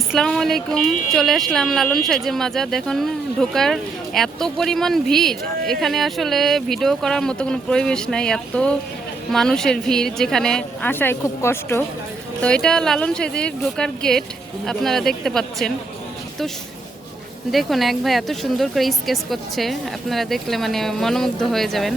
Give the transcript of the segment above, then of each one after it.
আসসালামু আলাইকুম। চলে আসলাম লালন সাইজের মাজার। দেখুন, ঢোকার এত পরিমাণ ভিড়। এখানে আসলে ভিডিও করার মতো কোনো পরিবেশ নাই। এত মানুষের ভিড়, যেখানে আসায় খুব কষ্ট। তো এটা লালন সাইজের ঢোকার গেট, আপনারা দেখতে পাচ্ছেন। তো দেখুন, এক ভাই এত সুন্দর করে স্কেচ করছে। আপনারা দেখলে মানে মনোমুগ্ধ হয়ে যাবেন।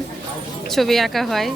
ছবি আঁকা হয়।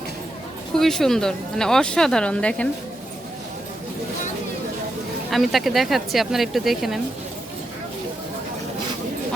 খুবই সুন্দর মানে অসাধারণ, দেখেন। আমি তাকে দেখাচ্ছি, আপনারা একটু দেখে নেন।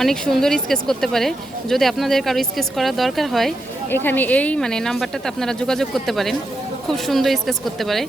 অনেক সুন্দর স্কেচ করতে পারে। যদি আপনাদের কারও স্কেচ করার দরকার হয়, এখানে এই মানে নাম্বারটাতে আপনারা যোগাযোগ করতে পারেন। খুব সুন্দর স্কেচ করতে পারে।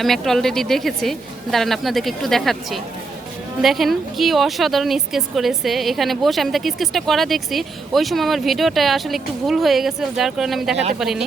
আমি একটা অলরেডি দেখেছি। দাঁড়ান, আপনাদেরকে একটু দেখাচ্ছি। দেখেন কি অসাধারণ স্কেচ করেছে। এখানে বসে আমি তাকে স্কেচটা করা দেখছি। ওই সময় আমার ভিডিওটা আসলে একটু ভুল হয়ে গেছে যার কারণে আমি দেখাতে পারিনি।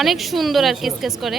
অনেক সুন্দর আর কি স্কেচ করে।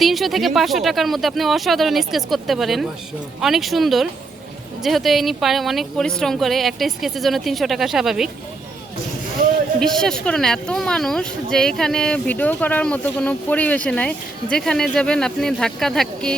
তিনশো থেকে পাঁচশো টাকার মধ্যে আপনি অসাধারণ স্কেচ করতে পারেন। অনেক সুন্দর। যেহেতু ইনি পারে অনেক পরিশ্রম করে একটা স্কেচের জন্য তিনশো টাকা স্বাভাবিক। বিশ্বাস করুন এত মানুষ যে এখানে ভিডিও করার মতো কোনো পরিবেশে নাই যেখানে যাবেন আপনি ধাক্কা ধাক্কি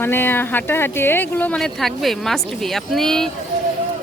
মানে হাঁটাহাঁটি, এগুলো মানে থাকবে মাস্ট বি আপনি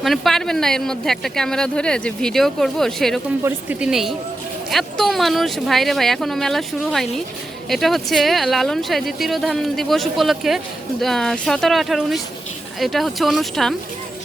মানে পারবেন না এর মধ্যে একটা ক্যামেরা ধরে যে ভিডিও করব, সেরকম পরিস্থিতি নেই। এত মানুষ ভাইরে ভাই এখনও মেলা শুরু হয়নি। এটা হচ্ছে লালন সাইজি তিরোধান দিবস উপলক্ষে সতেরো, আঠারো, উনিশ, এটা হচ্ছে অনুষ্ঠান।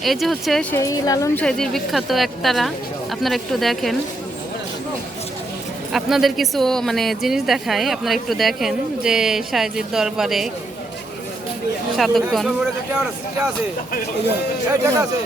এই যে হচ্ছে সেই লালন সাইজির বিখ্যাত একতারা আপনারা একটু দেখেন। আপনাদের কিছু মানে জিনিস দেখায়, আপনারা একটু দেখেন যে সাইজির দরবারে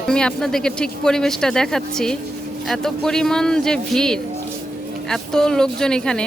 আমি আপনাদেরকে ঠিক পরিবেশটা দেখাচ্ছি। এত পরিমাণ যে ভিড়, এত লোকজন এখানে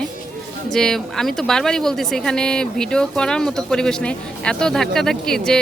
যে আমি তো বারবারই বলতেছি, এখানে ভিডিও করার মতো পরিবেশ নেই। এত ধাক্কাধাক্কি যে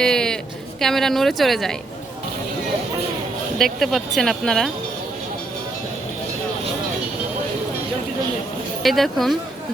ক্যামেরা নড়ে চড়ে যায়। দেখতে পাচ্ছেন আপনারা? এই দেখুন,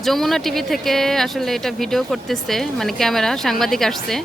যমুনা টিভি থেকে আসলে এটা ভিডিও করতেছে মানে ক্যামেরা, সাংবাদিক আসছে।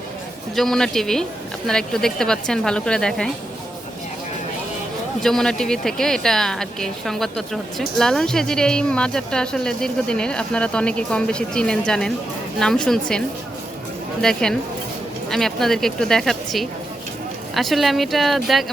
যমুনা টিভি, আপনারা একটু দেখতে পাচ্ছেন, ভালো করে দেখায়। যমুনা টিভি থেকে এটা আর কি সংবাদপত্র হচ্ছে। লালন সেজির এই মাজারটা আসলে দীর্ঘদিনের, আপনারা তো অনেকেই কম বেশি চিনেন, জানেন, নাম শুনছেন। দেখেন, আমি আপনাদেরকে একটু দেখাচ্ছি। আসলে আমি এটা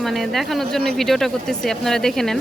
মানে দেখানোর জন্য ভিডিওটা করতেছি, আপনারা দেখে নেন।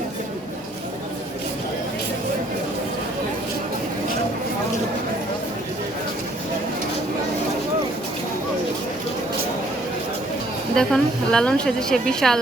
দেখুন, লালন সেজে সে বিশাল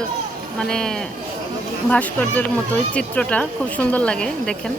মানে ভাস্কর্যের মতো চিত্রটা, খুব সুন্দর লাগে, দেখেন।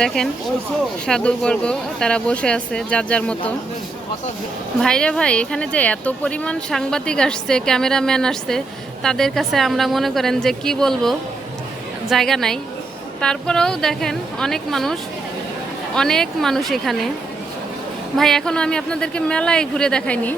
দেখেন সাধুবর্গ তারা বসে আছে, যার যার মতো। ভাইরে ভাই, এখানে যে এত পরিমাণ সাংবাদিক আসছে, ক্যামেরাম্যান আসছে, তাদের কাছে আমরা মনে করেন যে কি বলব, জায়গা নাই। তারপরেও দেখেন, অনেক মানুষ অনেক মানুষ এখানে। ভাই এখনও আমি আপনাদেরকে মেলায় ঘুরে দেখাইনি।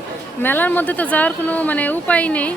মেলার মধ্যে তো যাওয়ার কোনো মানে উপায় নেই।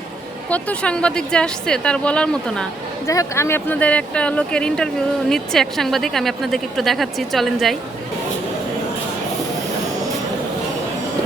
কত সাংবাদিক যে আসছে তার বলার মতো না। যাই হোক, আমি আপনাদের একটা লোকের ইন্টারভিউ নিচ্ছে এক সাংবাদিক, আমি আপনাদেরকে একটু দেখাচ্ছি, চলেন যাই।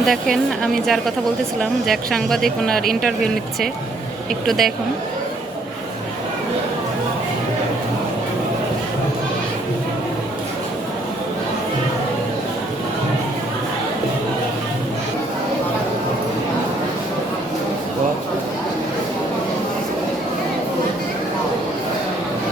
দেখেন, আমি যার কথা বলতেছিলাম যে এক সাংবাদিক ওনার ইন্টারভিউ নিচ্ছে, একটু দেখুন।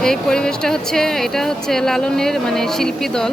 এই পরিবেশটা হচ্ছে, এটা হচ্ছে লালনের মানে শিল্পী দল।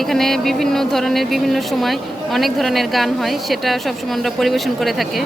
এখানে বিভিন্ন ধরনের, বিভিন্ন সময় অনেক ধরনের গান হয়, সেটা সবসময় আমরা পরিবেশন করে থাকে।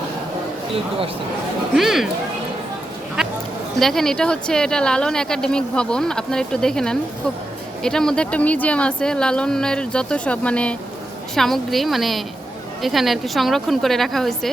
হুম। দেখেন, এটা হচ্ছে, এটা লালন একাডেমিক ভবন, আপনারা একটু দেখে নেন। খুব, এটার মধ্যে একটা মিউজিয়াম আছে, লালনের যত সব মানে সামগ্রী মানে এখানে আর কি সংরক্ষণ করে রাখা হয়েছে।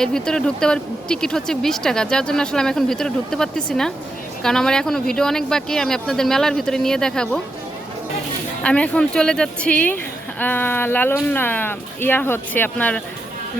এর ভিতরে ঢুকতে পার, টিকিট হচ্ছে বিশ টাকা, যার জন্য আসলে আমি এখন ভিতরে ঢুকতে পারতেছি না। কারণ আমার এখনও ভিডিও অনেক বাকি, আমি আপনাদের মেলার ভিতরে নিয়ে দেখাবো। আমি এখন চলে যাচ্ছি লালন ইয়া হচ্ছে আপনার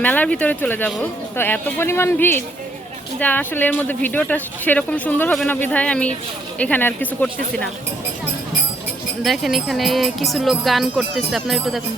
মেলার ভিতরে চলে যাব। তো এত পরিমাণ ভিড় যা আসলে এর মধ্যে ভিডিওটা সেরকম সুন্দর হবে না বিধায় আমি এখানে আর কিছু করতেছি না। দেখেন এখানে কিছু লোক গান করতেছে, আপনার একটু দেখেন।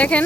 দেখেন,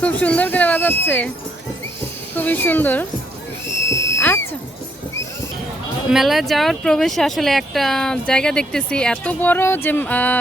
খুব সুন্দর করে বাজাচ্ছে। খুবই সুন্দর। আচ্ছা। মেলায় যাওয়ার প্রবেশে আসলে একটা জায়গা দেখতেছি। এত বড় যে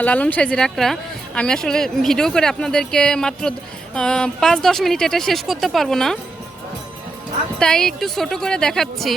লালন সাইজের আকড়া আমি আসলে ভিডিও করে আপনাদেরকে মাত্র পাঁচ দশ মিনিট এটা শেষ করতে পারব না। তাই একটু ছোট করে দেখাচ্ছি।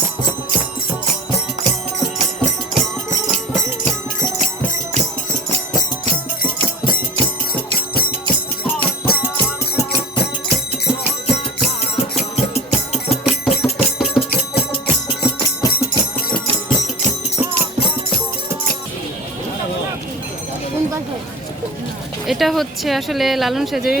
এটা হচ্ছে আসলে লালন সাইজের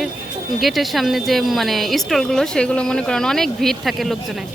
গেটের সামনে যে মানে স্টলগুলো, সেগুলো মনে করেন অনেক ভিড় থাকে লোকজনের।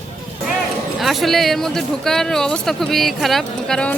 আসলে এর মধ্যে ঢোকার অবস্থা খুবই খারাপ, কারণ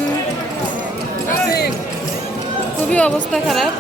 খুবই অবস্থা খারাপ।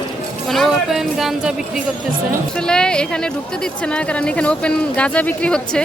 মানে ওপেন গাঞ্জা বিক্রি করতেছে। আসলে এখানে ঢুকতে দিচ্ছে না, কারণ এখানে ওপেন গাঁজা বিক্রি হচ্ছে।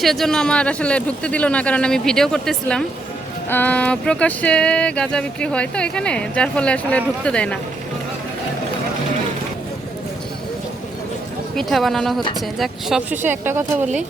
সেজন্য আমার আসলে ঢুকতে দিল না, কারণ আমি ভিডিও করতেছিলাম। প্রকাশ্যে গাঁজা বিক্রি হয় তো এখানে, যার ফলে আসলে ঢুকতে দেয় না। পিঠা বানানো হচ্ছে। যাক, সবশেষে একটা কথা বলি।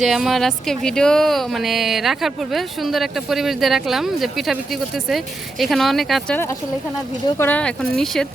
যে আমার আজকে ভিডিও মানে রাখার পূর্বে সুন্দর একটা পরিবেশ দিয়ে রাখলাম যে পিঠা বিক্রি করতেছে। এখানে অনেক আচার, আসলে এখানে ভিডিও করা এখন নিষেধ,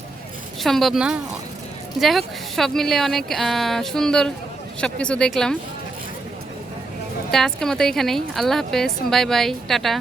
সম্ভব না। যাই হোক, সব মিলে অনেক সুন্দর সব কিছু দেখলাম। তা আজকের মতো এখানেই। আল্লাহ হাফেজ, বাই বাই, টাটা।